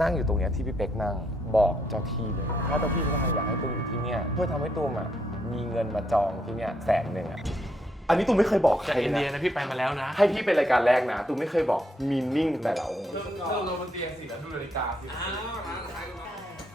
นั่งอยู่ตรงเนี้ยที่พี่เป๊กนั่งบอกเจ้าที่เลย ถ้าเจ้าที่เขาทางอยากให้ตูมอยู่ที่เนี่ยเพื่อทำให้ตูมอะมีเงินมาจองที่เนี่ยแสนหนึ่งอะอันนี้ตูมไม่เคยบอกใคจากรอินเดียนะนะพี่ไปมาแล้วนะให้พี่เป็นรายการแรกนะตูมไม่เคยบอกมีนิ่งแต่ละองค์ เราเราบนเตียงสิแล้วดูนาฬิกาสิ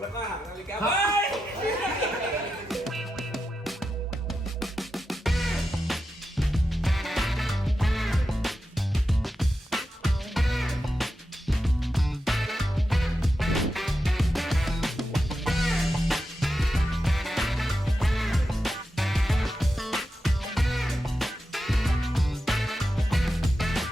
แล้วก็หันนาฬิกาเ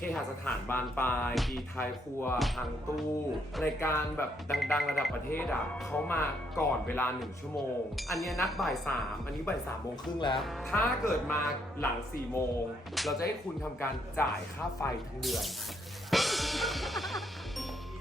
คหสถานบานปลายปีไทยครัวทางตู้รายการแบบดังๆ ระดับประเทศอะเขามาก่อนเวลาหนึ่งชั่วโมง อันเนี้ยนัดบ่ายสามอันนี้บ่ายสามโมงครึ่งแล้ว ถ้าเกิดมาหลังสี่โมง เราจะให้คุณทำการจ่ายค่าไฟทั้งเดือน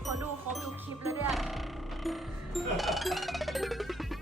ขอดูครบทุกคลิปแล้วเนี่ย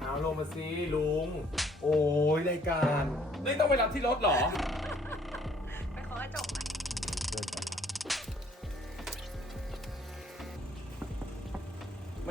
เอาลงมาสิลุง โอ้ยรายการ นี่ต้องไปรับที่รถเหรอ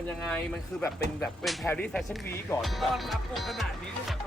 มันยังไง มันคือแบบเป็นแบบเป็น Paris Fashion Week ก่อนตอนรับกูขนาดนี้เลยแบบ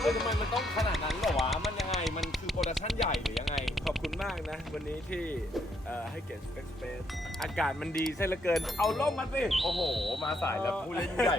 เออทำไมมันต้องขนาดนั้นเหรอวะ มันยังไง มันคือโปรดักชั่นใหญ่หรือยังไง ขอบคุณมากนะ วันนี้ที่เอ่อให้เกียรติ Space Space อากาศมันดีใช่เหลือเกิน เอาล่มมาสิ โอ้โห มาสายแล้วผู้เล่นใหญ่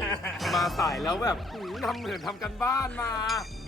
มาสายแล้วแบบหืมทำเหมือนทำกันบ้านมา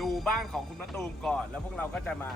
ดูบ้านของคุณมะตูมก่อน แล้วพวกเราก็จะมา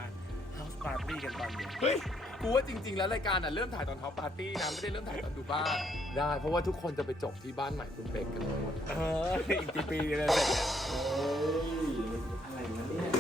House Party กันตอนเย็นเฮ้ย กูว่าจริง ๆ แล้วรายการอะเริ่มถ่ายตอนเท้าปาร์ตี้นะไม่ได้เริ่มถ่ายตอนดูบ้านได้ เพราะว่าทุกคนจะไปจบที่บ้านใหม่คุณเป็กกันหมดเอออีกกี่ปีเลยเสร็จเนี่ยอะไรนะเนี่ย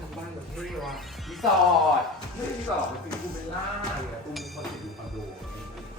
ทางบ้านแบบเท่ว่ะรีสอร์ทไม่รีสอร์ทมันเป็นกูเมล่าเนี่ยกูมีคนติดอยู่คอนโด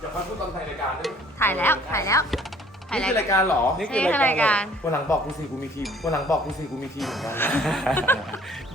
จะมาพูดตอนถ่ายรายการด้วยถ่ายแล้วถ่ายแล้วถ่าย นี่แล้วคือรายการเหรอ นี่คือรายการวันหลังบอกกูสิกูมีทีมวันหลังบอกกูสิกูมีทีมเหมือนกัน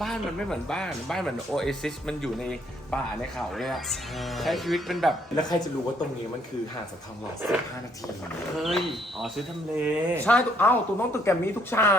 บ้านมันไม่เหมือนบ้าน บ้านเหมือนโอเอซิสมันอยู่ในป่าในเขาเลยอะใช้ชีวิตเป็นแบบ แล้วใครจะรู้ว่าตรงนี้มันคือห่างจากทองหล่อ15 นาที เฮ้ย อ๋อซื้อทำเล ใช่ตัวเอ้าตัวต้องตึกแกรมมี่ทุกเช้า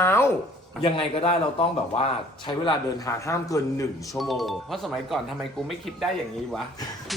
ยังไงก็ได้เราต้องแบบว่าใช้เวลาเดินทางห้ามเกิน1ชั่วโมง เพราะสมัยก่อนทำไมกูไม่คิดได้อย่างนี้วะ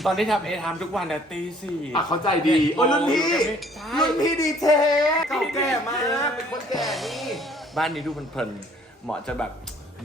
ตอนที่ทำเอทามทุกวันเนี่ยตีสี่ อะเข้าใจดีโอ้ยรุ่นพี่ใช่ รุ่นพี่ดีเทเก่าแก่มากเป็นคนแก่นี่ บ้านนี้ดูเพลินๆเหมาะจะแบบ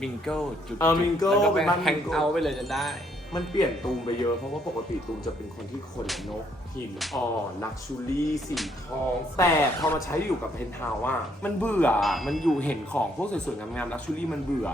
บิงเกิลจุดเออ mingle แล้วก็เป็นบ้านแฮง mingle เอาท์ไปเลยจะได้ มันเปลี่ยนตูมไปเยอะเพราะว่าปกติตูมจะเป็นคนที่ขนนกหินอ่อนลักชูรี่สีทอง แต่พอมาใช้อยู่กับเพนทาวอะมันเบื่อมันอยู่เห็นของพวกสวยๆงามๆลักชูรี่มันเบื่อ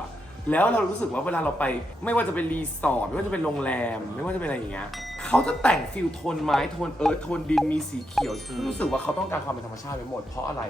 แล้วเรารู้สึกว่าเวลาเราไป ไม่ว่าจะเป็นรีสอร์ทไม่ว่าจะเป็นโรงแรม ไม่ว่าจะเป็นอะไรอย่างเงี้ยเขาจะแต่งฟิลโทนไม้โทนเอิร์ธโทนดินมีสีเขียว รู้สึกว่าเขาต้องการความเป็นธรรมชาติไปหมดเพราะอะไร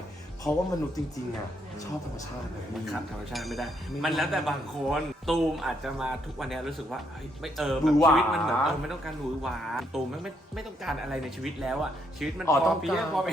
ราะว่ามนุษย์จริงๆอะชอบธรรมชาติเลยมันขัดธรรมชาติไม่ได้ไม่มันแล้วแต่ได้บางคนตูมอาจจะมาทุกวันเนี้ยรู้สึกว่าเฮ้ยไม่เออหวืแบบอหวาชีวิตมันเหมือนเออไม่ต้องการหวือหวาตูมไม่ไม่ไม่ต้องการอะไรในชีวิตแล้วอะชีวิตมันอ๋อพต้อองเพียการงพอไป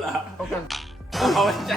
เหรอต้องการ เอาไม่ใช่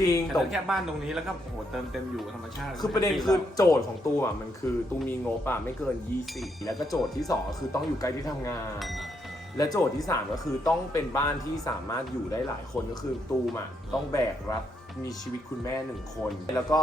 จริงแต่ตกแค่บ้านตรงนี้แล้วก็โอ้โหเติมเต็มอยู่กับธรรมชาติคือประเด็นคือโจทย์ของตูมอะมันคือตูมมีงบอะไม่เกิน 20 แล้วก็โจทย์ที่สองก็คือต้องอยู่ใกล้ที่ทำงาน และโจทย์ที่สามก็คือต้องเป็นบ้านที่สามารถอยู่ได้หลายคนก็คือตูมอะต้องแบกรับมีชีวิตคุณแม่หนึ่งคน แล้วก็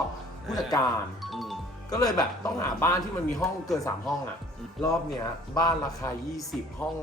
ผู้จัดการอืม ก็เลยแบบต้องหาบ้านที่มันมีห้องเกิน 3 ห้องอะอืมรอบเนี้ยบ้านราคา 20 ห้อง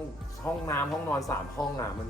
ห้องน้ำห้องนอน 3 ห้องอะมัน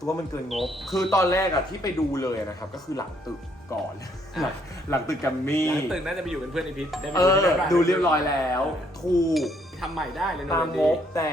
ตัวมันเกินงบ คือตอนแรกอะที่ไปดูเลยอะนะครับ ก็คือหลังตึกก่อน หลังหลังตึกแกัมมี่หลังตึกน่าจะไปอยู่เป็นเพื่อนไอพิษได้ไปเออยู่อด้วยกันดูเรียบร้อยแล้ว ถูก ทำใหม่ได้เลยตามโนงดีบแต่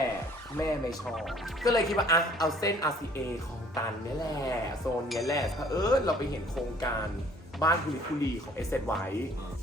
แม่ไม่ชอบ ก็เลยคิดว่าอะเอาเส้น RCA ของตันนี่แหละโซนนี้แหละเพอิญเราไปเห็นโครงการบ้านคุริคุรีของเอเซไว้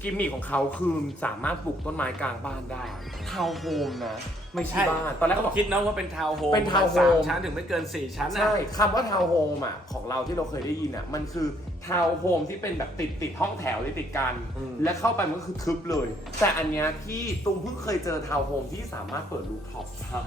กิมมิคของเขาคือสามารถปลูกต้นไม้กลางบ้านได้ทาวน์โฮมนะ ไม่ใช่บ้านตอนแรกเขาบอกคิดนะว่าเป็นทาวน์โฮมเป็นทาวน์โฮม สามชั้นถึงไม่เกินสี่ชั้นนะ ใช่คำว่าทาวน์โฮมอะของเราที่เราเคยได้ยินอะมันคือทาวน์โฮมที่เป็นแบบติดติดห้องแถวเลยติดกัน อืม และเข้าไปมันก็คือทึบเลย แต่อันเนี้ยที่ตุ้มเพิ่งเคยเจอทาวน์โฮมที่สามารถเปิดรูฟท็อปได้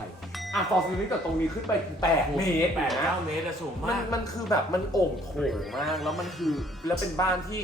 อะฟอร์ซิลิงจากตรงนี้ขึ้นไปแปดเมตรแปดนะ เก้าเมตรอะสูงมันมาก มันคือแบบมันโอ่งโถงมาก แล้วมันคือแล้วเป็นบ้านที่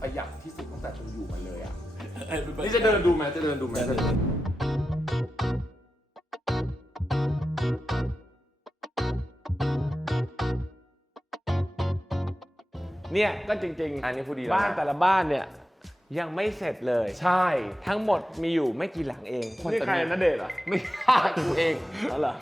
ประหยัดที่สุดตั้งแต่ตุ้มอยู่มาเลยอะเออนี่จะเดินดูไหมจะเดินดูไหมเดิน เนี่ยก็จริงอันนี้พูดดีๆแล้วบ้านนะแต่ละบ้านเนี่ยยังไม่เสร็จเลย ใช่ทั้งหมดมีอยู่ไม่กี่หลังเองคนนี่จะใครมีนะเดชน์เหรอไม่ใช่กูเองอ๋อเหรอ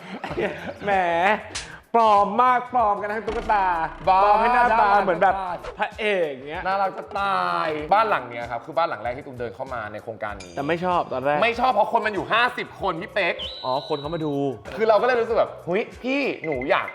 แหมปลอมมากปลอมกันทั้งตุ๊กตาบ้าปลอมให้หน้าตาบ้าเหมือนแบบบ้าพระเอกเงี้ยน่ารักจะตายบ้านหลังเนี้ยครับคือบ้านหลังแรกที่ตุ้มเดินเข้ามาในโครงการนี้แต่ไม่ชอบตอนแรกไม่ชอบเพราะคนมันอยู่ 50 คนพี่เป๊ก อ๋อคนเขามาดู คือเราก็เลยรู้สึกแบบเฮ้ยพี่หนูอยาก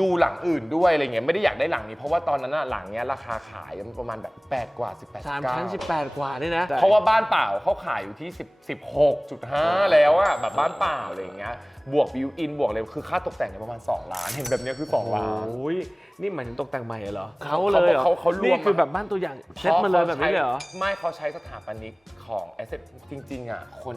ดูหลังอื่นด้วยอะไรเงี้ยไม่ได้อยากได้หลังนี้เพราะว่าตอนนั้นน่ะหลังเนี้ยราคาขายมันประมาณแบบ8กว่า18 สาม9ชั้น18กว่านี่นะเพราะว่าบ้านเปล่าเขาขายอยู่ที่10 16.5 แล้วอะแบบบ้านเปล่าอะไรอย่างเงี้ยบวกบิวอินบวกเลยคือค่าตกแต่งเนี่ยประมาณ 2 ล้าน เห็นแบบเนี้ยคือ 2 ล้าน โอ้ยนี่หมายถึงตกแต่งใหม่เหรอเขาเขาเลยเหรอเขาเขารวม นี่คือแบบบ้านตัวอย่างเซ็ตมาเลยแบบนี้เลยเหรอ ไม่เขาใช้สถาปนิกของ Asset จริงๆอะคน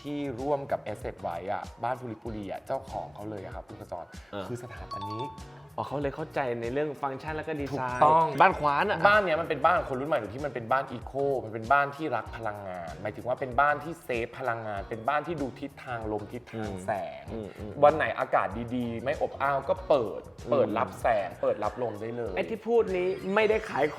ที่ร่วมกับ Asset ไว้อะบ้านภูริปุรีอะเจ้าของเขาเลยอะครับคุณกระจรเออคือสถาปนิก อ๋อเขาเลยเข้าใจในเรื่องฟังก์ชันแล้วก็ดีไซน์ถูกต้องบ้านขวานอะ บ้านเนี้ยมันเป็นบ้านคนรุ่นใหม่หรือที่มันเป็นบ้านอีโค มันเป็นบ้านที่รักพลังงาน หมายถึงว่าเป็นบ้านที่เซฟพลังงาน เป็นบ้านที่ดูทิศทางลมทิศทางแสง อืมอืม วันไหนอากาศดีๆ ไม่อบอ้าวก็เปิด เปิดรับแสง เปิดรับลมได้เลย ไอ้ที่พูดนี้ไม่ได้ขายข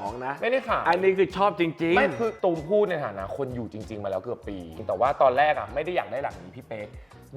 องนะ ไม่ได้ขาย อันนี้คือชอบจริงๆไม่คือตูมพูดในฐานะคนอยู่จริง ๆ มาแล้วเกือบปี แต่ว่าตอนแรกอะไม่ได้อยากได้หลังนี้พี่เป๊ก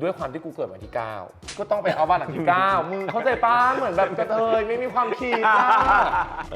ด้วยความที่กูเกิดวันที่ 9 ก็ต้องไปเอาบ้านหลังที่ 9 มึงเข้าใจป้าเหมือนแบบกระเทยไม่มีความคิดอะ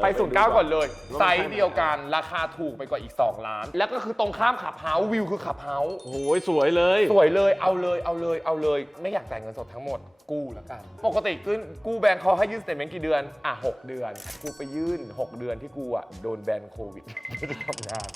ไปสุดเก้าก่อนเลย ไซส์เดียวกันราคาถูกไปกว่าอีก 2 ล้าน แล้วก็คือตรงข้ามขับเฮาส์วิวคือขับเฮาส์โอ้ยสวยเลย สวยเลยเอาเลยเอาเลยเอาเลย ไม่อยากจ่ายเงินสดทั้งหมดกู้แล้วกัน ปกติกู้กู้แบงค์เขาให้ยื่นสเตทเมนต์กี่เดือนอะ6เดือน กูไปยื่น 6 เดือนที่กูอะโดนแบนโควิดไม่ได้ทำงาน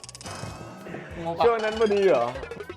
งงปะช่วงนั้นพอดีเหรอ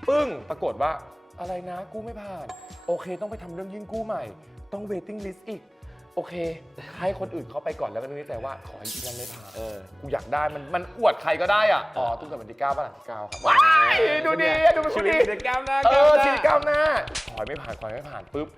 ปึ้งปรากฏว่า อะไรนะกู้ไม่ผ่าน โอเค ต้องไปทำเรื่องยื่นกู้ใหม่ ต้อง waiting list อีก โอเค ให้คนอื่นเขาไปก่อนแล้วก็นึกในใจว่าขอให้ที่นั่นไม่ผ่านเออ กูอยากได้มันมันอวดใครก็ได้อะอ๋อตุ้มกับวันที่9บ้านหลังที่9ครับว้ายดูดีดูเป็นชีคนวิตดีมีแต่ก้าวหน้าเออหน้าชีวิตก้าวหน้าขอให้ไม่ผ่านขอให้ไม่ผ่านปุ๊บ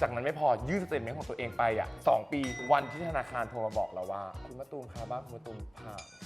จากนั้นไม่พอยื่นสเตทเมนต์ของตัวเองไปอะสองปีวันที่ธนาคารโทรมาบอกเราว่า คุณมะตูมครับบ้านคุณมะตูมผ่าน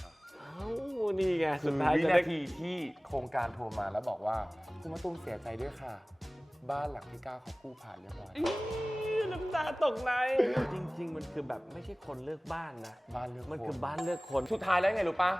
ครับเอ้านี่ไงคืสุอดท้ายวิจะนาได้ทีที่โครงการโทรมาแล้วบอกว่าคุณมะตูมเสียใจด้วยค่ะ บ้านหลังที่9เขากู้ผ่านเรียบร้อยอี้น้ำตาตกในจริง ๆ มันคือแบบไม่ใช่คนเลือกบ้านนะบ้านเลือกมันคคือบ้านเลือกคนสุดท้ายแล้วไงรู้ปะ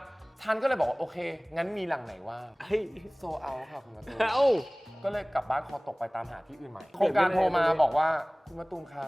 ทันก็เลยบอกว่าโอเค งั้นมีหลังไหนว่างเฮ้ยโซเอาค่ะคุณมะตูมเอ้า ก็เลยกลับบ้านคอตกไปตามหาที่อื่นใหม่เปโคลี่รยงนการไปเลยโทรมาตรงนี้บอกว่าคุณมะตูมคะ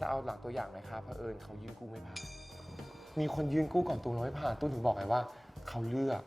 จะเอาหลังตัวอย่างไหมคะเผอิญเขายื่นกู้ไม่ผ่านมีคนยื่นกู้ก่อนตูมแล้วไม่ผ่านตูมถึงบอกไงว่า เขาเลือก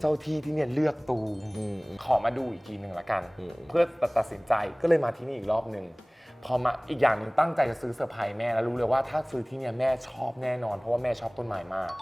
เจ้าที่ที่เนี่ยเลือกตูมอืม ขอมาดูอีกทีหนึ่งละกัน อืม เพื่อตัดสินใจก็เลยมาที่นี่อีกรอบหนึ่งพอมาอีกอย่างหนึ่งตั้งใจจะซื้อเซอร์ไพรส์แม่แล้วรู้เลยว่าถ้าซื้อที่เนี่ยแม่ชอบแน่นอน เพราะว่าแม่ชอบต้นไม้มาก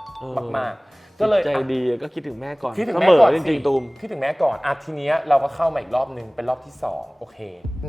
มากๆก็เลย ใจอะดีก็คิดถึงแม่ก่อนคิดถึงเสแม่มก่อนอจริงๆตูม คิดถึงแม่ก่อนอะทีเนี้ยเราก็เข้ามาอีกรอบหนึ่งเป็นรอบที่สองโอเค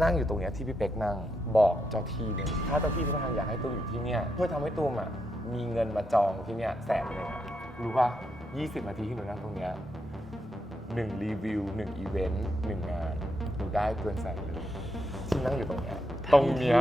นั่งอยู่ตรงเนี้ยที่พี่เป๊กนั่งบอกเจ้าที่เลยถ้าเจ้าที่ทุกทางอยากให้ตูมอยู่ที่เนี่ยเพื่อทำให้ตูมอะมีเงินมาจองที่เนี่ยแสนหนึ่งอะรู้ป่ะ 20 นาทีที่หนูนั่งตรงเนี้ยหนึ่งรีวิวหนึ่งอีเวนต์หนึ่งงานหนูได้เกินแสนเลยที่นั่งอยู่ตรงเนี้ยตรงเนี้ย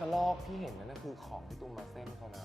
กระลอกที่เห็นนั่นนะคือของที่ตูมมาเส้นเขานะ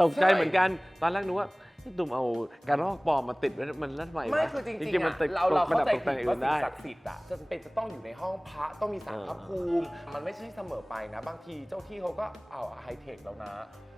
ตกใจใช่เหมือนกัน ตอนแรกนึกว่า พี่ตุ่มเอาการลอกปลอมมาติดไว้มันแล้วทำไมวะไม่คือจริงจๆริงๆมันอะติดเราเราประเข้าดับใจตกแต่งผิดอื่ว่านสิ่ได้งศักดิ์สิทธิ์อะจะเป็นจะต้องอยู่ในห้องพระต้องมีสารพระภูมิ มันไม่ใช่เสมอไปนะ บางทีเจ้าที่เขาก็เอาไฮเทคแล้วนะ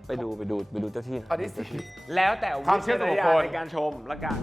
ไปดูไปดูไปดูเจ้าที่อันนี้สิแล้วแต่ความเชื่อส่วนบุคคลในการชมละกัน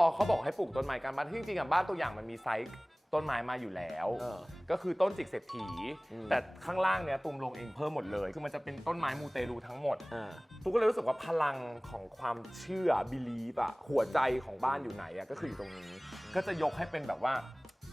อเขาบอกให้ปลูกต้นไม้กันบ้านที่จริงๆอะบ้านตัวอย่างมันมีไซส์ต้นไม้มาอยู่แล้ว เออก็คือต้นจิกเศรษฐี อืม แต่ข้างล่างเนี้ยตุมลงเองเพิ่มหมดเลย คือมันจะเป็นต้นไม้มูเตลูทั้งหมด อ่า ตูก็เลยรู้สึกว่าพลังของความเชื่อ belief อะหัวใจของบ้านอยู่ไหนอะก็คืออยู่ตรงนี้ ก็จะยกให้เป็นแบบว่า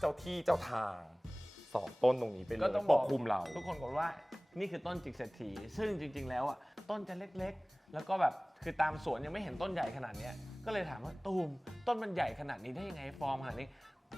เจ้าที่เจ้าทางสองต้นตรงนี้ไปเลยก็ต้องปบอกกคลุมเรา ทุกคนบอกว่านี่คือต้นจิกเศรษฐี ซึ่งจริง ๆ แล้วอะต้นจะเล็กๆ แล้วก็แบบ คือตามสวนยังไม่เห็นต้นใหญ่ขนาดเนี้ยก็เลยถามว่าตูมต้นมันใหญ่ขนาดนี้ได้ยังไงฟอร์มขนาดนี้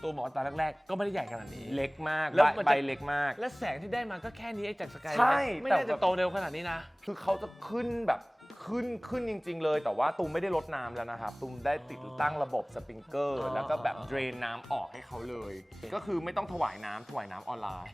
ตูมบอกว่าตอนแรกๆก็ไม่ได้ใหญ่ขนาดนี้ เล็กมากแล้วใบมันจะ ใบเล็กมาก และแสงที่ได้มาก็แค่นี้ไอ้จากสกายใช่ไม่แต่น่าแบจะบโตเร็วขนาดนี้นะ คือเขาจะขึ้นแบบ ขึ้นขึ้นจริง ๆ เลย แต่ว่าตูมไม่ได้ลดน้ำแล้วนะครับตูมได้ติดตั้งระบบสปริงเกอร์อ๋อแล้วก็แบบเดรนน้ำออกให้เขาเลย ก็คือไม่ต้องถวายน้ำถวายน้ำออนไลน์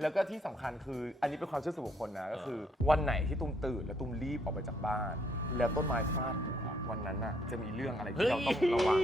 แล้วก็ที่สำคัญคืออันนี้เป็นความเชื่อส่วนบุคคลนะก็คือ วันไหนที่ตูมตื่นแล้วตูมรีบออกไปจากบ้าน แล้วต้นไม้ฟาดหัววันนั้นน่ะจะมีเรื่องอะไรที่เราต้องระวัง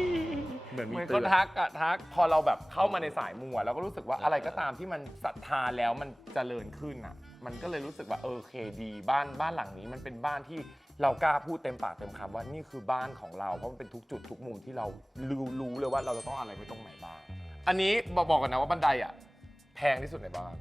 เหมือนเหมีมือนเตืเขาอนทักอะทัก พอเราแบบเข้ามาในสายมัวเราก็รู้สึกว่าอะไรก็ตามที่มันศรัทธาแล้วมันเจริญขึ้นอะ มันก็เลยรู้สึกว่าเออโอเคดีบ้านบ้านหลังนี้มันเป็นบ้านที่เรากล้าพูดเต็มปากเต็มคำว่านี่คือบ้านของเราเพราะมันเป็นทุกจุดทุกมุมที่เรารู้รู้เลยว่าเราจะต้องอะไรไปตรงไหนบ้าง อันนี้บอกบอกกันนะว่าบันไดอะแพงที่สุดในบ้าน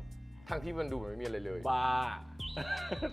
ทั้งที่มันดูเหมือนไม่มีอะไรเลย บ้า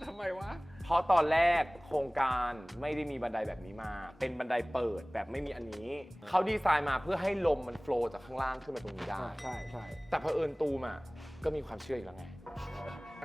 ทำไมวะ เพราะตอนแรกโครงการไม่ได้มีบันไดแบบนี้มา เป็นบันไดเปิดแบบไม่มีอันนี้ เขาดีไซน์มาเพื่อให้ลมมันโฟลว์จากข้างล่างขึ้นมาตรงนี้ได้ ใช่ใช่แต่เผอิญตูมอะก็มีความเชื่ออีกแล้วไง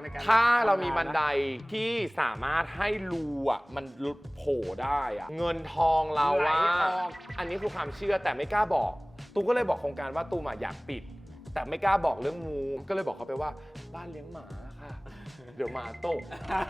ในกถ้าเรามีบันไดที่สามารถให้รูอะมันลุดโผล่ได้อะเงินทองเราว่าไหลออก อันนี้คือความเชื่อแต่ไม่กล้าบอก ตูมก็เลยบอกโครงการว่าตูมอะอยากปิด แต่ไม่กล้าบอกเรื่องงูก็เลยบอกเขาไปว่าบ้านเลี้ยงหมาค่ะ เดี๋ยวหมาตก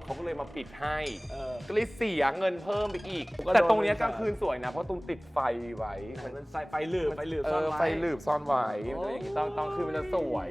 เขาก็เลยมาปิดให้ เออ ก็เลยเสียเงินเพิ่มไปอีก ก็โดน แต่ตรงเนี้ยกลางคืนสวยนะ เพราะตูมติดไฟไว้มันใส่ไฟหลืบไฟหลืบเอซ่อนอไว้ ไฟหลืบซ่อนไว้โอ้มันจะอย่างงี้ตอนตอนคืนมันจะสวย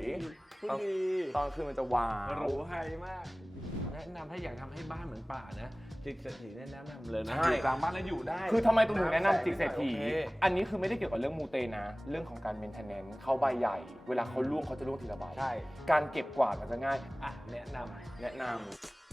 พูดดี ตอนคืนมันจะวาว หรูไฮมาก แนะนำถ้าอยากทำให้บ้านเหมือนป่านะจิกเศรษฐีแนะนำเลยนะอยู่กลางบ้านแล้วอยู่ได้คือทำไมตูมถึงแนะนำจิกเศรษฐี โอเคอันนี้คือไม่ได้เกี่ยวกับเรื่องมูเตนะ เรื่องของการเมนเทนแนนซ์เขาใบใหญ่ เวลาเขาลวกเขาจะลวกทีละใบใช่ การเก็บกวาดมันจะง่าย อะแนะนำ แนะนำ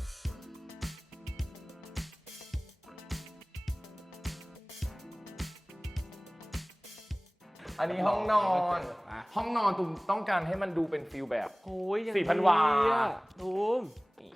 อันนี้ห้องนอนอะห้องนอนตูมต้องการให้มันดูเป็นฟิลแบบ โอ้ยยังสี่พันวา ดีอะตูม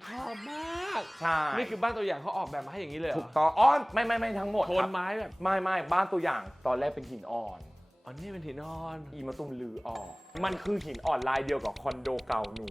ชอบมาก ใช่นี่คือบ้านตัวอย่างเขาออกแบบมาให้อย่างนี้เลยเหรถูอกต้องอ๋อไม่ไม่ไม่ทั้งหมดโทคนรับไม้แบบ ไม่ไม่บ้านตัวอย่างตอนแรกเป็นหินอ่อน อ๋อนี่เป็นหินนอน อีมาตุมลือออก มันคือหินอ่อนลายเดียวกับคอนโดเก่าหนู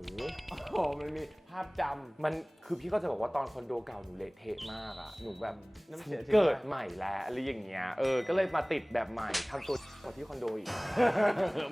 โอ้โหมันมีภาพจำ มันคือพี่ก็จะบอกว่าตอนคอนโดเก่าหนูเละเทะมากอะหนูแบบน้ำเสียจริง เกิดใหม่แล้วอะไรอย่างเงี้ยเออก็เลยมาติดแบบใหม่ทำตัวกว่าที่คอนโดอีก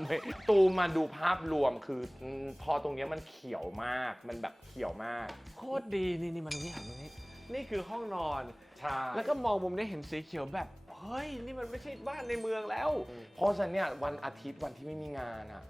ไม่ตูมมาดูภาพรวมคืออืมพอตรงเนี้ยมันเขียวมากมันแบบเขียวมากโคตรดีนี่นี่มันตรงนี้หันตรงนี้นี่คือห้องนอน ใช่แล้วก็มองมุมนี้เห็นสีเขียวแบบ เฮ้ย นี่มันไม่ใช่บ้านในเมืองแล้ว เพราะฉะนั้นเนี่ยวันอาทิตย์วันที่ไม่มีงานอะ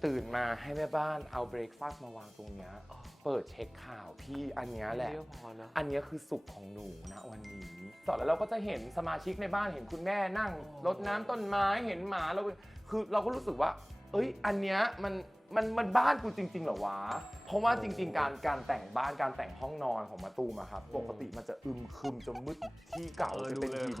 ตื่นมาให้แม่บ้านเอาเบรกฟาสต์มาวางตรงเนี้ยอ๋อเปิดเช็คข่าวพี่อันเนี้ยแหละเดียวพอนะอันเนี้ยคือสุขของหนูนะวันนี้สอนแล้วเราก็จะเห็นสมาชิกในบ้านเห็นคุณแม่นั่งอ๋อรดน้ำต้นไม้เห็นหมาเราคือเราก็รู้สึกว่า เอ้ย อันเนี้ยมัน มันมันบ้านกูจริง ๆ เหรอวะ เพราะว่าจริง ๆ การการแต่งบ้านการแต่งห้องนอนของมาตูมอะครับปกติมันจะอึมครึมจนมืดที่เก่าเออจะดูเป็นเลยหินเ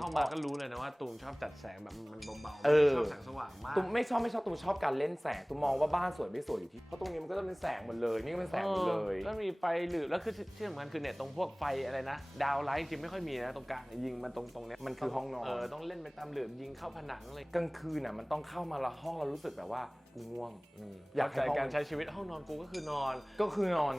ข้ามาก็รู้เลยนะว่าตูมชอบจัดแสงแบบมันเบาๆเออชอบแสงสว่างมาก ตูมไม่ชอบไม่ชอบตูมชอบการเล่นแสงตูมมองว่าบ้านสวยไม่สวยอยู่ที่เพราะตรงนี้มันก็จะเป็นแสงหมดเลยนี่ก็เป็นแสงหมดเลยออก็มีไฟหรือแล้วคือที่สำคัญคือเนี่ยตรงพวกไฟอะไรนะ ดาวไลท์จริงไม่ค่อยมีนะตรงกลางยิงมันตรงตรงเนี้ยมันคือห้องนอน เออต้องเล่นไปตามเหลือบยิงเข้าผนังเลย กลางคืนน่ะมันต้องเข้ามาละห้องเรารู้สึกแบบว่า กูง่วงออยากใจให้ห้องการใช้ชีวิตห้องนอนกูก็คือนอน ก็คือนอน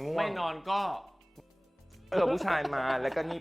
ง่วงไม่นอนก็เจอผู้ชายมาแล้วก็นี่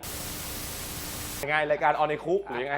ยังไงรายการออนในคุกหรือยังไง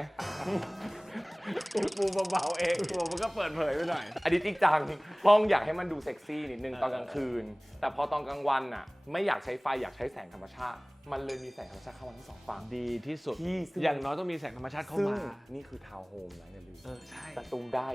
กูเบาๆเองกูมันก็เปิดเผยไปหน่อยอันนี้จริงจังห้องอยากให้มันดูเซ็กซี่นิดนึงเออตอนกลางคืน แต่พอตอนกลางวันน่ะ ไม่อยากใช้ไฟอยากใช้แสงธรรมชาติ มันเลยมีแสงธรรมชาติเข้ามาทั้งสองฝั่ง ดีที่สุด ที่ซึ่ง อย่างน้อยต้องมีแสงธรรมชาติเข้าซึ่งมานี่คือทาวน์โฮมนะอย่าลืมเออใช่แต่ตูมได้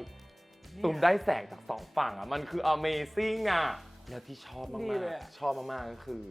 เนี่ยตูมได้แสงจากสองฝั่งอะ มันคือ amazing อะ แล้วที่ชอบมาดีกเลยอะ ๆ ชอบมากๆ ก็คือ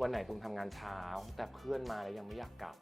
วันไหนตูมทำงานเช้า แต่เพื่อนมาแล้วยังไม่อยากกลับ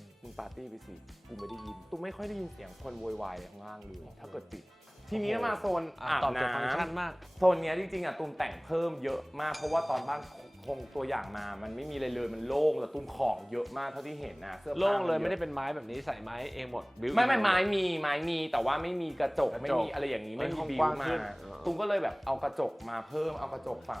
มึงปาร์ตี้ไปสิ กูไม่ได้ยินตูมไม่ค่อยได้ยินเสียงคนโวยวายข้างล่างเลย ถ้าเกิดปิด ทีนี้มาโซนอะอาบตอบโจทย์ฟังก์ชันน้ำมาก โซนเนี้ยจริงๆอะตูมแต่งเพิ่มเยอะมาก เพราะว่าตอนบ้าน คงตัวอย่างมา มันไม่มีอะไรเลย มันโล่งแต่ตูมของเยอะมากเท่าที่เห็นนะเสื้อผ้าโล่งเลยนอะไม่ได้เป็นไม้แบบนี้ใส่ไม้เองหมด built in ไม่ไม่ไม้มีไม้มีแต่ว่าไม่มีกระจกกระจกไม่มีอะไรอย่างนี้ไม่มีห้องบิกวว้างมาขึ้นเออตูมก็เลยแบบเอากระจกมาเพิ่มเอากระจกฝั่ง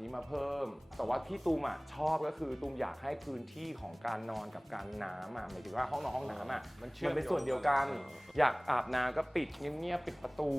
นี้มาเพิ่ม แต่ว่าที่ตูมอะชอบก็คือตูมอยากให้พื้นที่ของการนอนกับการน้ำอะหมายถึงว่าห้องนอนห้องน้ำอะมันเชื่อมเป็นส่วนเดียวกันเอออยากอาบน้ำก็ปิดเงียบๆปิดประตู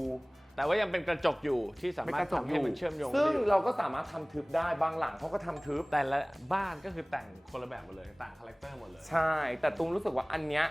แต่ว่ายังเป็นกระจกอยู่ที่สาเป็นมารถกระจกทำอให้ยู่มันเชื่อมโยงซึ่งได้อยู่เราก็สามารถทำทึบได้บางหลังเขาก็ทำทึบ แต่ละบ้านก็คือแต่งคนละแบบหมดเลยต่างคาแรคเตอร์หมดเลย ใช่ แต่ตูมรู้สึกว่าอันเนี้ย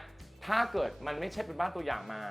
ถ้าเกิดมันไม่ใช่เป็นบ้านตัวอย่างมา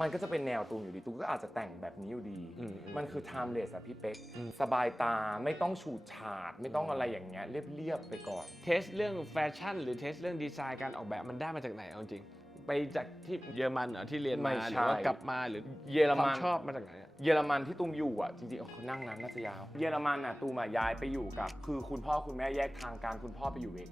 มันก็จะเป็นแนวตูมอยู่ดีตูมก็อาจจะแต่งแบบนี้อยู่ดี อืมอืมมันคือ timeless อะพี่เป๊กอืมสบายตาไม่ต้องฉูดฉาด ไม่ต้องอะไรอย่างเงี้ยเรียบๆไปก่อน เทสเรื่องแฟชั่นหรือเทสเรื่องดีไซน์การออกแบบมันได้มาจากไหนเอาจริง ไปจากที่เยอรมันเหรอที่เรียนไม่มาใช่หรือว่ากลับมาหรือเยอรมันควาชอบมาจากไหนอะ เยอรมันที่ตูมอยู่อะจริงๆโอ้โหนั่งนั้นน่าจะยาว เยอรมันอะตูมอะย้ายไปอยู่กับ คือคุณพ่อคุณแม่แยกทางกันคุณพ่อไปอยู่เว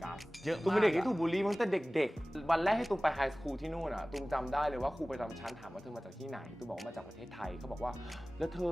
กัสเยอะตูมเป็นเด็กอะที่ถูกบูลลี่มาตั้งแต่เด็กๆ วันแรกให้ตูมไปไฮสคูลที่นู่นอะตูมจำได้เลยว่าครูประจำชั้นถามว่าเธอมาจากที่ไหนตูมบอกว่ามาจากประเทศไทยเขาบอกว่า แล้วเธอ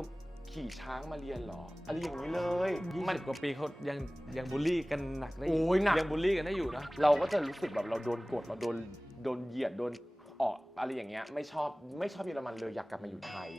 ขี่ช้างมาเรียนเหรอ อะไรอย่างนี้เลยยี่มันสิบกว่าปีเขายังยังบูลลี่กันหนักได้โอ้ยหนัก ยังบูลลี่กันได้อยู่นะ เราก็จะรู้สึกแบบเราโดนกดเราโดนโดนเหยียดโดนออกอะไรอย่างเงี้ยไม่ชอบไม่ชอบเยอรมันเลยอยากกลับมาอยู่ไทย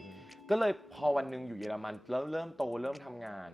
ก็เลยพอวันหนึ่งอยู่เยอรมันแล้วเริ่มโตเริ่มทำงาน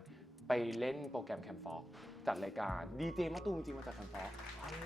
ไปเล่นโปรแกรมแคมฟอก จัดรายการดีเจมาตูมจริงๆมาจากแคมฟอก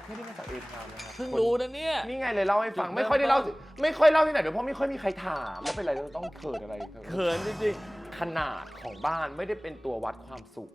ไม่ได้มาจากเอทามนะครับเพิ่งรู้นะเนี่ย นี่ไงเลยเล่าให้ฟังจุดเริ่มไม่ค่อยได้เล่าต้นไม่ค่อยเล่าที่ไหนเดี๋ยวเพราะไม่ค่อยมีใครถามแล้วเป็นไรเราต้องเขินอะไรเขินจริงขนาดของบ้านไม่ได้เป็นตัววัดความสุข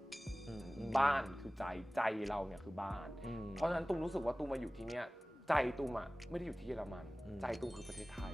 ๆบ้านคือใจใจเราเนี่ยคือบ้านอืมเพราะฉะนั้นตูมรู้สึกว่าตูมมาอยู่ที่เนี่ย ใจตูมอะไม่ได้อยู่ที่เยอรมัน อืม ใจตูมคือประเทศไทย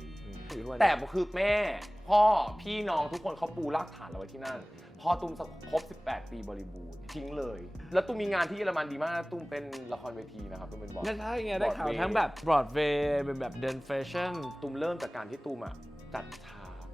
ถือว่าแต่คือแม่พ่อพี่น้องทุกคนเขาปูรากฐานเราไว้ที่นั่น พอตูมครบ 18 ปีบริบูรณ์ทิ้งเลย แล้วตูมมีงานที่เยอรมันดีมากตูมเป็นละครเวทีนะครับตูมเป็นบอสแล้วถ้าอย่างเงี้ยได้ข่าว Broadway ทั้งแบบบรอดเวย์เป็นแบบเดินแฟชั่นตูมเริ่มจากการที่ตูมอะจัดฉาก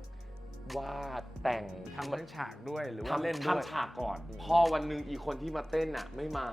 วาดแต่งทำทั้งฉากด้วยหรือว่าทำเล่นด้วย ทำฉากก่อน พอวันหนึ่งอีคนที่มาเต้นอะไม่มา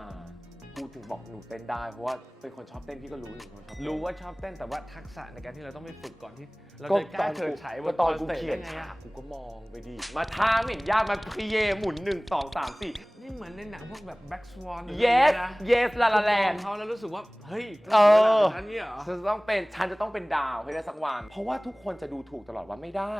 กูถึงบอกหนูเต้นได้ เพราะว่าเป็นคนชอบเต้นพี่ก็รู้หนูเป็นคนชอบเต้น รู้ว่าชอบเต้นแต่ว่าทักษะในการที่เราต้องไปฝึกก่อนที่ เราก็จะกตล้าอนเฉิกูดฉายบก็นตอนกูสตจเขียนได้ไงฉากอะกูก็มองไปดิ มาทาไม่เห็นยากมาพรีเยหมุนหนึ่งสองสามสี่นี่เหมือนในหนังพวกแบบแบ็กสวอน yes yes ลาลาแลนเขาแล้วรู้สึกว่า เฮ้ยเอออันนี้เหรอฉันจะต้องเป็นฉันจะต้องเป็นดาวให้ได้สักวัน เพราะว่าทุกคนจะดูถูกตลอดว่าไม่ได้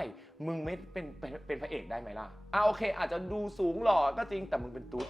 มึงไม่เป็นเป็นเป็นพระเอกได้ไหมล่ะอะโอเค อาจจะดูสูงหล่อก็จริงแต่มึงเป็นตุ๊ด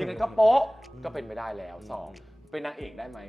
ยังไงก็โป๊ะก็เป็นไม่ได้แล้วสองเป็นนางเอกได้ไหม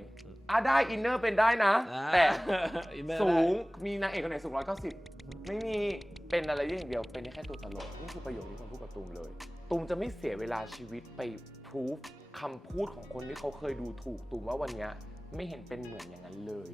อะได้อินเนอร์เป็นได้นะ อ่าแต่อินเนอร์สูงมีนางเอกคนไหนสูงร้อยเก้าสิบไม่มีเป็นอะไรอย่างเดียวเป็นได้แค่ตัวตลกนี่คือประโยคที่คนพูดกับตูมเลยตูมจะไม่เสียเวลาชีวิตไปพรูฟคำพูดของคนที่เขาเคยดูถูกตูมว่าวันเนี้ยไม่เห็นเป็นเหมือนอย่างนั้นเลย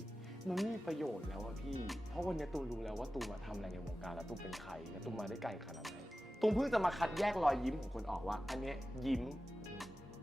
มันไม่มีประโยชน์แล้วอะพี่ เพราะวันเนี้ยตูมรู้แล้วว่าตูมมาทำอะไรในวงการแล้วตูมเป็นใครแล้วตูมมาได้ไกลขนาดไหน ตูมเพิ่งจะมาคัดแยกรอยยิ้มของคนออกว่า อันเนี้ยยิ้ม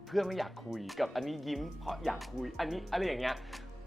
เพื่อไม่อยากคุยกับอันนี้ยิ้มเพราะอยากคุย อันนี้อะไรอย่างเงี้ย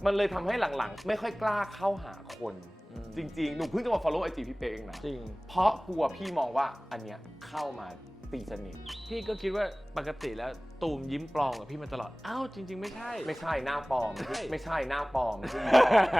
มันเลยทำให้หลังๆ ไม่ค่อยกล้าเข้าหาคน อืม จริงๆ หนูเพิ่งจะมา follow ไอจีพี่เป๊กเองนะ จริง เพราะกลัวพี่มองว่าอันเนี้ยเข้ามา ตีสนิทพี่ก็คิดว่าปกติแล้วตูมยิ้มปลอมกับพี่มาตลอด อ้าวจริง ๆ ไม่ใช่ ไม่ใช่หน้าปลอม ใช่ ไม่ใช่หน้าปลอมไม่ใช่ยิ้มปลอม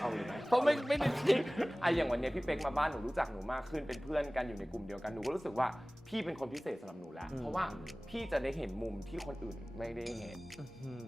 เอาเลยไหมเพราะไม่ไม่ได้จริงไอะอย่างวันเนี้ยพี่เป๊กมาบ้านหนูรู้จักหนูมากขึ้นเป็นเพื่อนกันอยู่ในกลุ่มเดียวกันหนูก็รู้สึกว่าพี่เป็นคนพิเศษสำหรับหนูแล้วอืมเพราะว่าพี่จะได้เห็นมุมที่คนอื่นไม่ได้เห็น อืม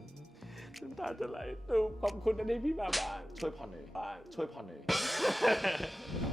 น้ำตาจะไหลตูมขอบคุณอันนี้พี่มาบ้าน ช่วยผ่อนหน่อยบ้านช่วยผ่อนหน่อย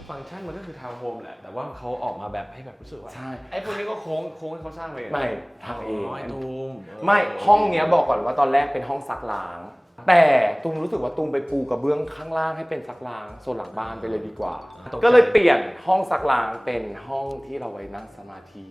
ฟังก์ชันมันก็คือทาวน์โฮมแหละ แต่ว่าเขาออกมาแบบให้แบบรู้สึกว่า ใช่ ไอ้พวกนี้ก็โค้งโค้งให้เขาสร้างเองไม่ทำเองไอ้ตูมไม่ห้องเนี้ยบอกก่อนว่าตอนแรกเป็นห้องซักล้าง แต่ตุมรู้สึกว่าตุมไปปูกระเบื้องข้างล่างให้เป็นซักล้างโซนหลังบ้านไปเลยดีกว่า ก็เลยเปลี่ยนห้องซักล้างเป็นห้องที่เราไว้นั่งสมาธิ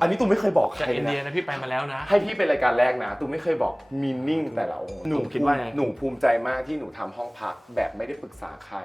อันนี้ตุมไม่เคยบอกใคจากรอินเดียนะนะพี่ไปมาแล้วนะ ให้พี่เป็นรายการแรกนะตุมไม่เคยบอกมีนิ่งแต่ละองค์หนูคิดว่าไง หนูภูมิใจมากที่หนูทำห้องพักแบบไม่ได้ปรึกษาใคร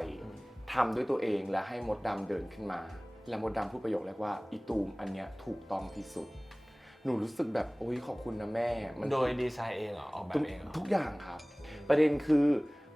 ทำด้วยตัวเองและให้มดดำเดินขึ้นมา แล้วมดดำพูดประโยคแรกว่าอีตูมอันเนี้ยถูกต้องที่สุด หนูรู้สึกแบบโอ้ยขอบคุณนะแม่ มันโดยดีไซน์เองเหรอออกแบบทุกเองเหรอ ทุกอย่างครับ ประเด็นคือ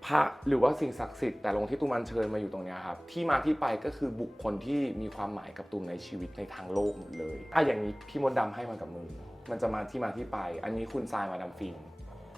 พระหรือว่าสิ่งศักดิ์สิทธิ์แต่ลงที่ตุมอัญเชิญมาอยู่ตรงเนี้ยครับที่มาที่ไปก็คือบุคคลที่มีความหมายกับตุมในชีวิตในทางโลกหมดเลยอะอย่างนี้พี่มดดำให้มากับมือ มันจะมาที่มาที่ไป อันนี้คุณทรายมาดามฟิน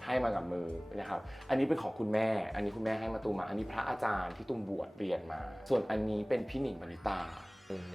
ให้มากับมือนะครับอันนี้เป็นของคุณแม่ อันนี้คุณแม่ให้มาตุมมา อันนี้พระอาจารย์ที่ตุมบวชเรียนมา ส่วนอันนี้เป็นพี่หนิงมณิตา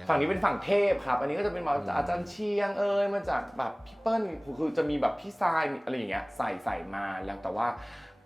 ฝั่งนี้เป็นฝั่งเทพครับ อันนี้ก็จะเป็นมาจากอาจารย์เชียงเอ่ยมาจากแบบพี่เปิ้ลคือจะมีแบบพี่ทรายมีอะไรอย่างเงี้ยใส่ใส่มาแล้วแต่ว่า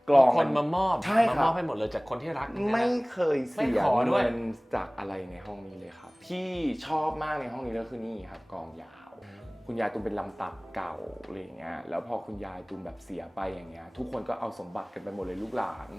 กลองคนมามอบใช่ครับมามอบให้หมดเลยจากคนที่รัก ไม่เคยเสียไม่ขอด้วยเงินจากอะไรในห้องนี้เลยครับ ที่ชอบมากในห้องนี้ก็คือนี่ครับกลองยาว คุณยายตูมเป็นลำตับเก่าอะไรอย่างเงี้ยแล้วพอคุณยายตูมแบบเสียไปอย่างเงี้ยทุกคนก็เอาสมบัติกันไปหมดเลยลูกหลาน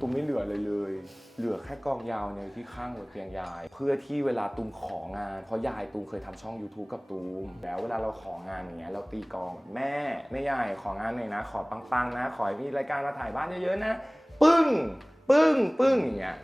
ตุ้มไม่เหลือเลยเลย เหลือแค่กองยาวเนี่ยที่ข้างหัวเตียงยาย เพื่อที่เวลาตุ้มของานเพราะยายตุ้มเคยทำช่อง YouTube กับตุ้มแล้วเวลาเราของานอย่างเงี้ยเราตีกลองแบบแม่แม่ยายของานหน่อยนะ ขอปังๆนะ ขอให้มีรายการมาถ่ายบ้านเยอะๆนะ ปึ้ง ปึ้ง ปึ้งอย่างเงี้ย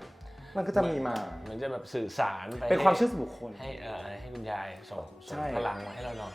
มันก็จะมีมา มันจะแบบสื่อสารไปเป็นความเชื่อส่วนบุคคลให้เอ่อให้คุณยายส่งส่งใช่พลังมาให้เราหน่อย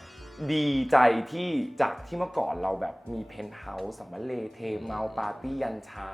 ดีใจที่จากที่เมื่อก่อนเราแบบมีเพนท์เฮาส์สัมมเลเทเมาปาร์ตี้ยันเช้า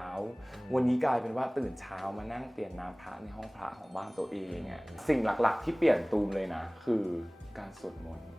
วันนี้กลายเป็นว่าตื่นเช้ามานั่งเปลี่ยนน้ำพระในห้องพระของบ้านตัวเองอะสิ่งหลักๆ ที่เปลี่ยนตูมเลยนะ คือการสวดมนต์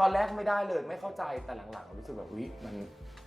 ตอนแรกไม่ได้เลยไม่เข้าใจแต่หลังๆ รู้สึกแบบอุ๊ยมัน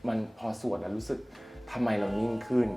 มันพอสวดแล้วรู้สึกทำไมเรานิ่งขึ้น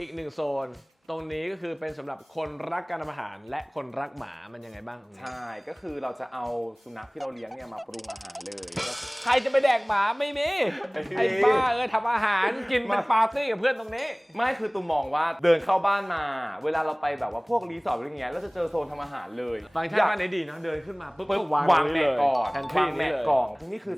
อีกหนึ่งโซน ตรงนี้ก็คือเป็นสำหรับคนรักการทำอาหาร และคนรักหมามันยังไงบ้าง ใช่ ก็คือเราจะเอาสุนัขที่เราเลี้ยงเนี่ยมาปรุงอาหารเลยก็ใครจะไปแดกหมาไม่มีไม่มีไอ้ป้าเอ้ยทำอาหารกินเป็นปาร์ตี้กับเพื่อนตรงนี้ ไม่คือตูมมองว่าเดินเข้าบ้านมา เวลาเราไปแบบว่าพวกรีสอร์ทอะไรอย่างเงี้ยเราจะเจอโซนทำอาหารเลยฟังก์ชันอยากบ้านไหนดีนะเดินขึ้นมาปุ๊บปึ๊บก็วางวางแม่ก่อนแทนที่วางแม่นี่เลยกล่องนี่คือ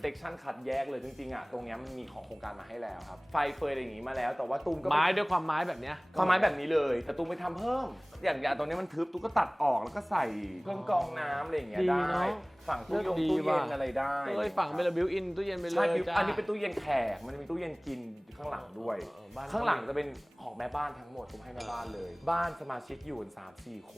เซกชันคัดแยกเลยจริงๆอะตรงเนี้ยมันมีของโครงการมาให้แล้วครับไฟเฟยอะไรอย่างงี้มาแล้ว แต่ว่าตูมก็ไม้ด้วยความไม้แบบเนี้ยความไม้แบบนี้เลยแต่ตูมไปทำเพิ่ม อย่างอย่างตรงนี้มันทึบตูมก็ตัดออกแล้วก็ใส่เครื่องกรองน้ำอะไรอย่างเงี้ยดีได้เนอะฝั่งตู้ยงดีตู้เย็นว่ะ อะไรได้เอ้ยฝั่งเป็นระบิวอินตู้เย็นไปเลใช่ยคือจ้า อันนี้เป็นตู้เย็นแขกมันจะมีตู้เย็นกินข้างหลังด้วย เออบ้าน ข้างหลังจะเป็นของแม่บ้านทั้งหมดผมให้แม่บ้านเลย บ้านสมาชิกอยู่กันสามสี่ค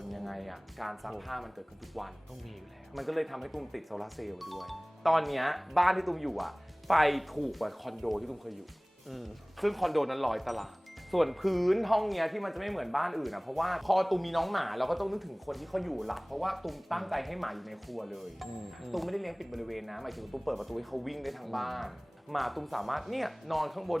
นยังไงอะการซักผ้ามันเกิดขึ้นทุกวัน ต้องมีอยู่แล้ว มันก็เลยทำให้ตุ้มติดโซลาร์เซลล์ด้วย ตอนเนี้ยบ้านที่ตุ้มอยู่อะ ไฟถูกกว่าคอนโดที่ตุ้มเคยอยู่ อืมซึ่งคอนโดนั้นลอยตลาด ส่วนพื้นห้องเนี้ยที่มันจะไม่เหมือนบ้านอื่นอะเพราะว่าพอตุ้มมีน้องหมาเราก็ต้องนึกถึงคนที่เขาอยู่หลักเพราะว่าตุ้มตั้งใจให้หมาอยู่ในครัวเลยอืมตุ้มไม่ได้เลี้ยงปิดบริเวณนะหมายถึงตุ้มเปิดประตูให้เขาวิ่งได้ทั้งบ้านหมาตุ้มสามารถเนี่ยนอนข้างบน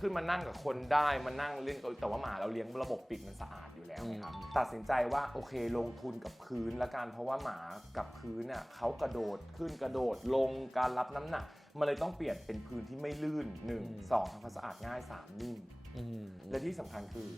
ขึ้นมานั่งกับคนได้มานั่งเล่นกับแต่ว่าหมาเราเลี้ยงระบบปิดมันสะอาดอยู่แล้วนะครับอืมตัดสินใจว่าโอเคลงทุนกับพื้นละกันเพราะว่าหมากับพื้นน่ะเขากระโดดขึ้นกระโดดลงการรับน้ำหนักมันเลยต้องเปลี่ยนเป็นพื้นที่ไม่ลื่นหนึ่งสองทำความสะอาดง่ายสามนิ่ม อืมและที่สำคัญคือ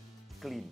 กลิ่น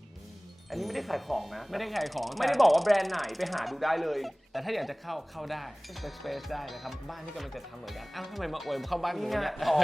อันนี้ไม่ได้ขายของนะไม่ได้ขายของไม่ได้บอกว่าแบรนด์ไหนไปหาดูได้เลย แต่ถ้าอยากจะเข้าเข้าได้ Space Space ได้นะครับบ้านที่กำลังจะทำเหมือนกันอ้าวทำไมมาอวยเข้าบ้านนี่กูไงเนี่ย อ๋อ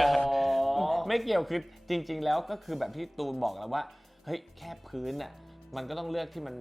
ไม่เกี่ยวคือจริง ๆ แล้วก็คือแบบที่ตูนบอกแล้วว่าเฮ้ยแค่พื้นน่ะมันก็ต้องเลือกที่มัน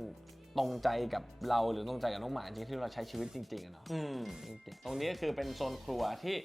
ตรงใจกับเราหรือตรงใจกับน้องหมาจริงๆที่เราใช้ชีวิตจริงๆอะเนาะอืม ตรงนี้ก็คือเป็นโซนครัวที่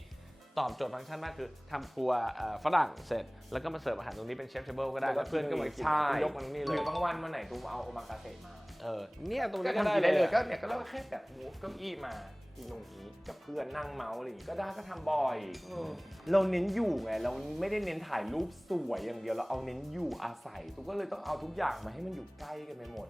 ตอบโจทย์ฟังก์ชันมากคือทำครัวเอ่อฝรั่งเสร็จ แล้วก็มาเสิร์ฟอาหารตรงนี้เป็นเชฟเทเบิลก็ได้แล้วเพื่อนก็มากินใช่ยกมาตรงนี้หเลรืยอบางวันวันไหนตูมเอาโอมากาเสะมาเออเนี่ยตรงก็นี้ก็ทำได้กินได้เลยอะก็เนี่ยก็เราแค่แบบมูฟเก้าอี้มากินตรงนี้กับเพื่อนนั่งเมาส์อะไรอย่างงี้ก็ได้ก็ทำบ่อยเราเน้นอยู่ไงเราไม่ได้เน้นถ่ายรูปสวยอย่างเดียวเราเอาเน้นอยู่อาศัยตูมก็เลยต้องเอาทุกอย่างมาให้มันอยู่ใกล้กันไปหมด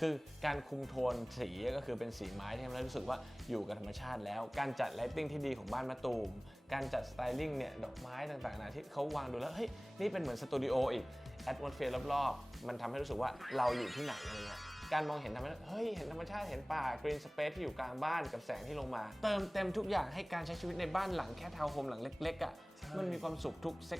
คือการคุมโทนสีก็คือเป็นสีไม้ที่ทำให้รู้สึกว่าอยู่กับธรรมชาติแล้ว การจัดไลติ้งที่ดีของบ้านมะตูม การจัดสไตลิ่งเนี่ยดอกไม้ต่างๆนะที่เขาวางดูแล้วเฮ้ยนี่เป็นเหมือนสตูดิโออีกแอดมอสเฟียร์รอบๆ มันทำให้รู้สึกว่าเราอยู่ที่ไหนอะไรเงี้ยการมองเห็นทำให้เฮ้ย เห็นธรรมชาติ เห็นป่า กรีนสเปซที่อยู่กลางบ้านกับแสงที่ลงมา เติมเต็มทุกอย่างให้การใช้ชีวิตในบ้านหลังแค่ทาวน์โฮมหลังเล็กๆอะ มันมีความสุขทุกเซ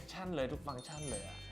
กชันเลยทุกฟังก์ชันเลยอะใช่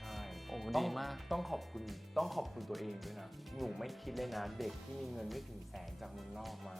โอ้ต้องดีมาก ต้องขอบคุณต้องขอบคุณตัวเองด้วยนะ หนูไม่คิดเลยนะเด็กที่มีเงินไม่ถึงแสนจากเมืองนอกมา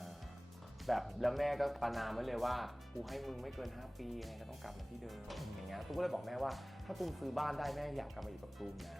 แบบแล้วแม่ก็ประนามไว้เลยว่ากูให้มึงไม่เกิน 5 ปียังไงก็ต้องกลับมาที่เดิมอย่างเงี้ยตุ้มก็เลยบอกแม่ว่า ถ้าตุ้มซื้อบ้านได้แม่อยากกลับมาอยู่กับตุ้มนะ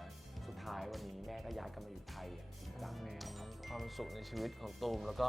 สุดท้ายวันนี้แม่ก็ย้ายกลับมาอยู่ไทยอะจริงจังแล้วครับ ความสุขในชีวิตของตูมแล้วก็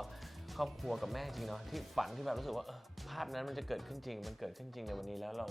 ครอบครัวกับแม่จริงเนาะที่ฝันที่แบบรู้สึกว่าเออภาพนั้นมันจะเกิดขึ้นจริง มันเกิดขึ้นจริงในวันนี้แล้วเรา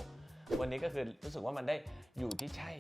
วันนี้ก็คือรู้สึกว่ามันได้อยู่ที่ใช่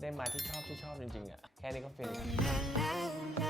ได้มาที่ชอบที่ชอบจริงๆอะแค่นี้ก็ฟินแล้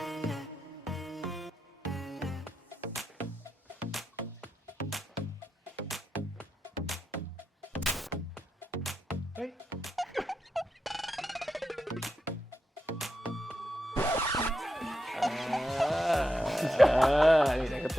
ว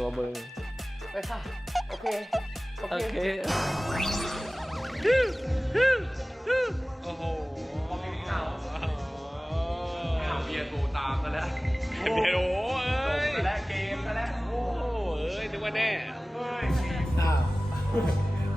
ตัวเบิงไปค่ะ โอเค โอโอเค เคโอ้โหอ้าวเบียร์กูตามกันแล้วเดี๋ยวเอ้ย และเกมซะแล้วโอ้เอ้ยนึกว่าแน่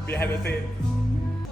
เบียร์ไฮเดอร์ซิน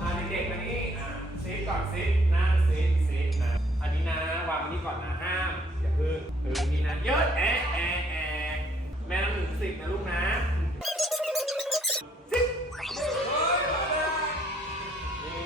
อ่าเด็กๆมานี่อ่าซิปก่อนซิปนั่งซิปซิปนะ อันนี้นะ วางอันนี้ก่อนนะ ห้าม อย่าเพึ่งเออนี่นะเยอะแอะแอะแอะ แม่น้ำหนึ่งสิบนะลูกนะสิบนี่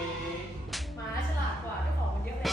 หมาฉลาดกว่าเจ้าของมันเยอะเลย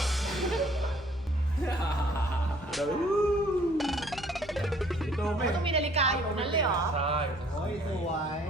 ต้องมีนาฬิกาอยู่ตรงนั้นเลยเหรอ ใช่โอ้ยสวย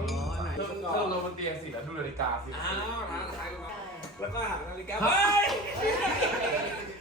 เริ่มเริ่มลงบนเตียงสิแล้วดูนาฬิกาสิอ้าวร้านขายกันมาแล้วก็หันนาฬิกาเฮ้ย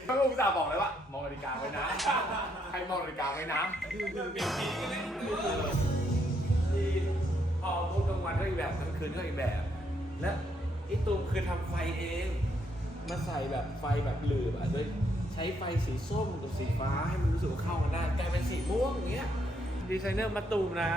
ก็อุตส่าห์บอกเลยว่ามองนาฬิกาไว้นะ ใครรมองนาฬิกาไว้นะที่พอพูดกลางวันก็อีกแบบกลางคืนก็อีกแบบ และไอ้ตูมคือทำไฟเอง มาใส่แบบไฟแบบหลืบอะโดยใช้ไฟสีส้มกับสีฟ้าให้มันรู้สึกว่าเข้ากันได้กลายเป็นสีม่วงอย่างเงี้ยดีไซเนอร์มาตูมนะ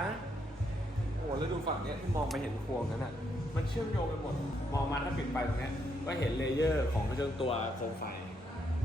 โอ้โหแล้วดูฝั่งเนี้ยที่มองไปเห็นโครงนั้นอะ มันเชื่อมโยงกันหมด มองมาถ้าปิดไฟตรงเนี้ยก็เห็นเลเยอร์ของกระจกตัวโคมไฟ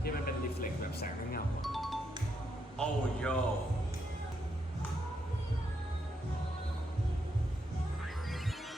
ที่มันเป็นรีเฟล็กแบบแสงและเงาโอ้ โย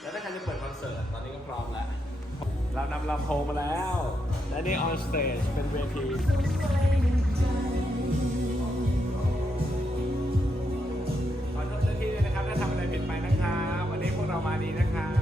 แล้วถ้าใครจะเปิดคอนเสิร์ตตอนนี้ก็พร้อมแล้ว เรานำลำโพงมาแล้ว และนี่ออนสเตจเป็นเวทีขอโทษเจ้าที่ด้วยนะครับ ถ้าทำอะไรผิดไปนะครับ วันนี้พวกเรามาดีนะครับ